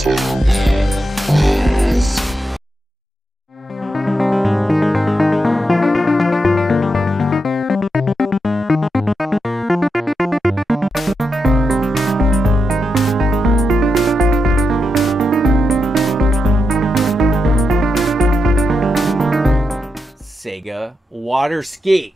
Sega Water Ski.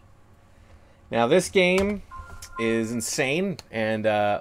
Now this game is insane, and uh,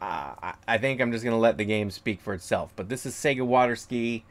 I I think I'm just gonna let the game speak for itself. But this is Sega Water Ski.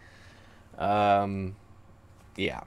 Um, yeah,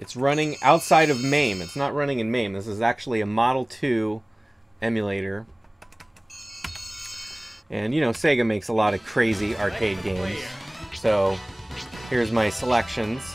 it's running outside of MAME. It's not running in MAME. This is actually a Model 2 emulator. And you know, Sega makes a lot of crazy arcade games. So here's my selections.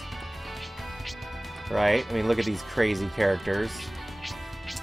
Right? I mean, look at these crazy characters.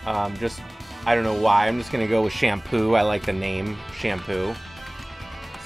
Um, just, I don't know why. I'm just going to go with Shampoo. I like the name Shampoo.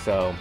So,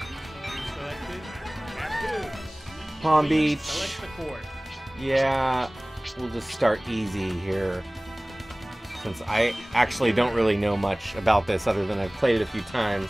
Palm Beach. Yeah, we'll just start easy here. Since I actually don't really know much about this other than I've played it a few times.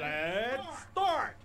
Let's start.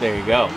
There you go.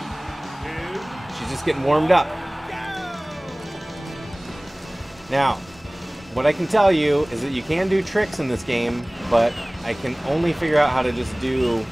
She's just getting warmed up. Now, what I can tell you is that you can do tricks in this game, but I can only figure out how to just do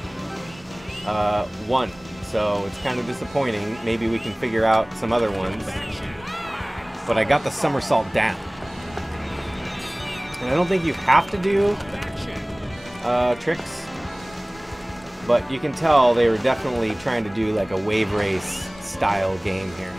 uh, one. So it's kind of disappointing. Maybe we can figure out some other ones. But I got the somersault down. And I don't think you have to do uh, tricks. But you can tell they were definitely trying to do like a wave race style game here.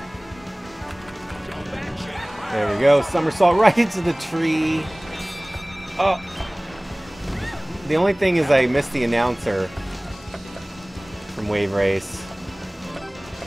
There we go. Somersault right into the tree. Oh. The only thing is I missed the announcer from Wave Race.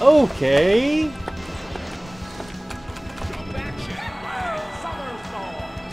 Okay.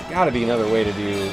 Gotta be another way to do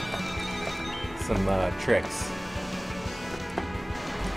some uh, tricks.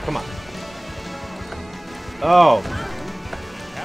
Come on. Oh.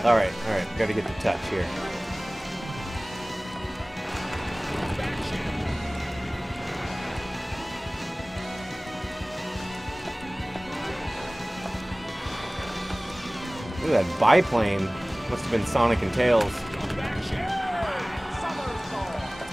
Alright, alright. Gotta get the touch here. Look at that biplane. Must have been Sonic and Tails.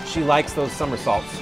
She likes those somersaults.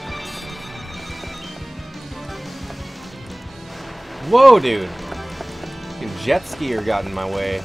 Whoa, dude. Fucking jet skier got in my way.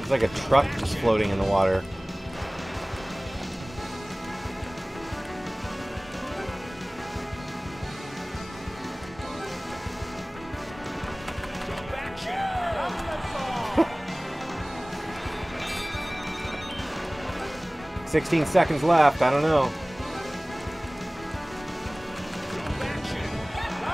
It's like a truck just floating in the water. Sixteen seconds left. I don't know.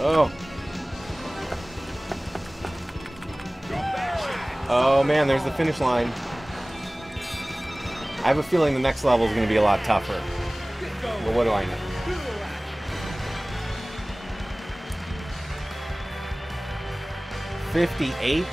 Oh. Oh man, there's the finish line. I have a feeling the next level is going to be a lot tougher. But what do I know? Fifty-eighth.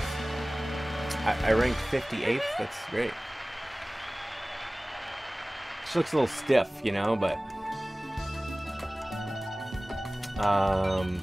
I, I ranked fifty-eighth. That's great. She looks a little stiff, you know, but um,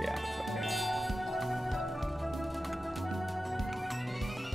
yeah,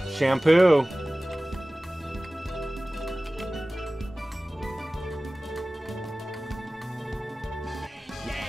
okay. Shampoo.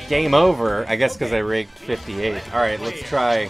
Game over, I guess because I raked 58. Alright, let's try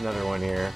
another one here.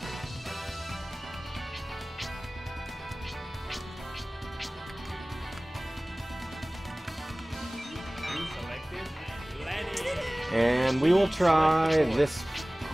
And we will try this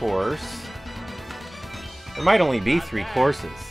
course. There might only be three courses.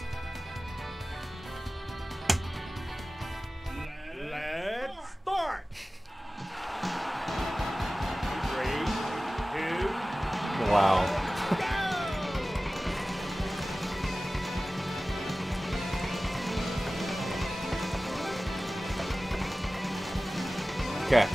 Okay.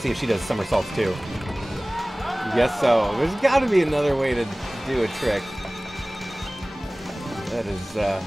See if she does somersaults too. Guess so. There's got to be another way to do a trick. That is, uh...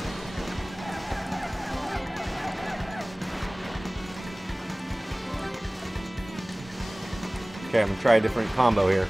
Okay, I'm gonna try a different combo here.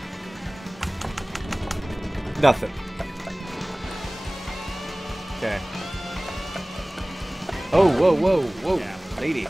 Nothing. Okay. Oh, whoa, whoa, whoa, Yeah. lady.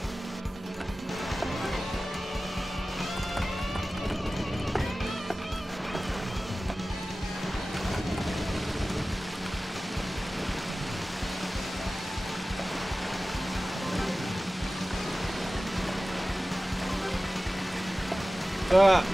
Ah.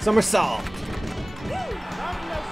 Somersault.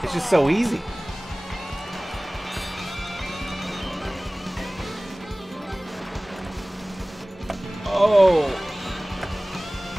It's just so easy. Oh.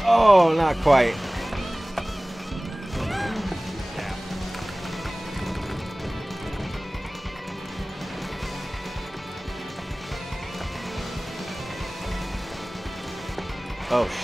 Oh, not quite.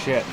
Shit.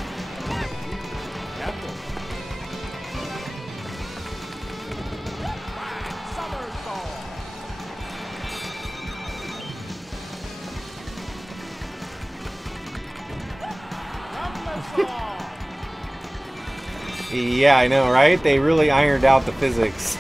Yeah, I know, right? They really ironed out the physics.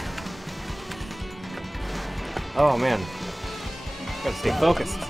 Oh, man. Gotta stay focused.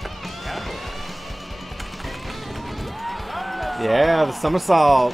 Yeah, the somersault.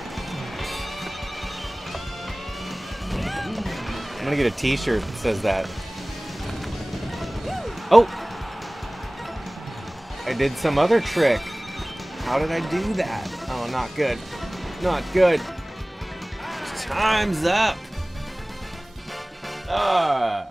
I'm gonna get a t-shirt that says that. Oh! I did some other trick. How did I do that? Oh, not good. Not good. Time's up. Ah.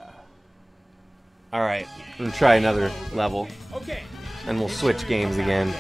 Alright, I'm gonna try another level, Okay. and we'll switch games again.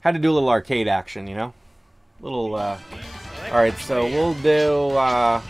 Had to do a little arcade action, you know? Little, uh... Alright, so we'll do, uh...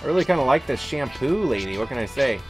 I really kind of like this shampoo lady, what can I say?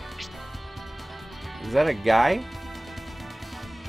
Is that a guy?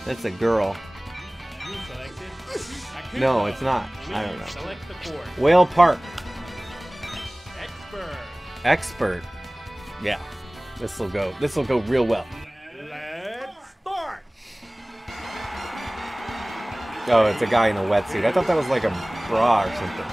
That's a girl. No, it's not. I don't know. Select the course. Whale Park. Expert. Expert. Yeah. This'll go, this'll go real well. Oh, it's a guy in a wetsuit. I thought that was like a bra or something.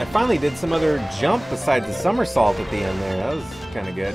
I finally did some other jump besides the somersault at the end there. That was kind of good.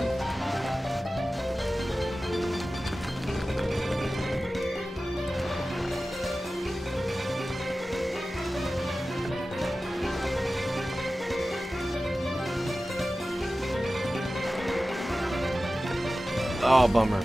Oh, bummer.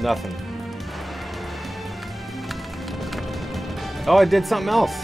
Nothing. Oh, I did something else.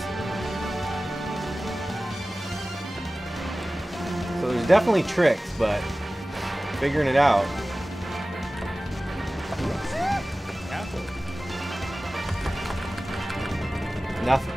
So there's definitely tricks, but figuring it out. Nothing.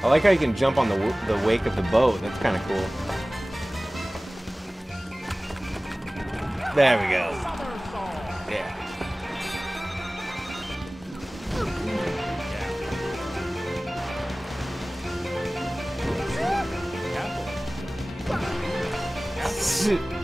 I like how you can jump on the the wake of the boat. That's kind of cool. There we go. Yeah.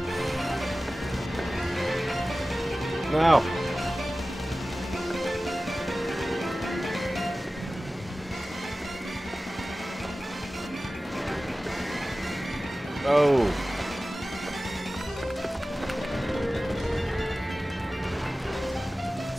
No.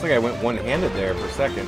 Like I went one-handed there for a second.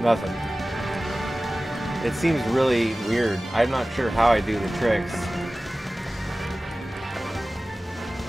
Nothing. It seems really weird. I'm not sure how I do the tricks.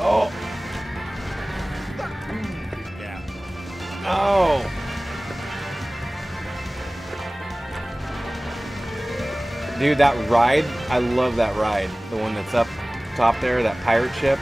Oh! Yeah. Oh! Dude, that ride, I love that ride. The one that's up top there, that pirate ship.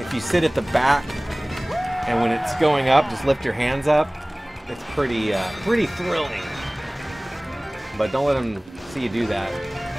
If you sit at the back and when it's going up, just lift your hands up it's pretty, uh, pretty thrilling. But don't let them see you do that,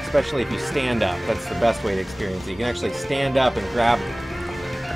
especially if you stand up. That's the best way to experience it. You can actually stand up and grab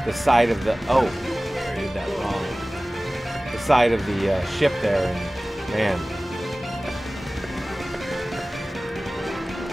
the side of the. Oh, I did that wrong. The side of the uh, ship there, and man,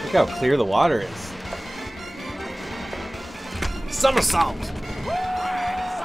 look how clear the water is. Somersault.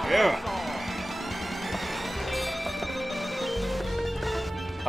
Yeah.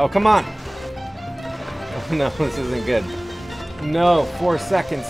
Oh, come on. Oh, no, this isn't good. No, four seconds.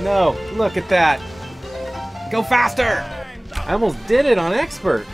No, look at that. Go faster. I almost did it on expert.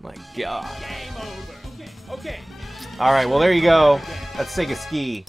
My God. Okay. Okay. All right, well, there you go. That's Sega Ski.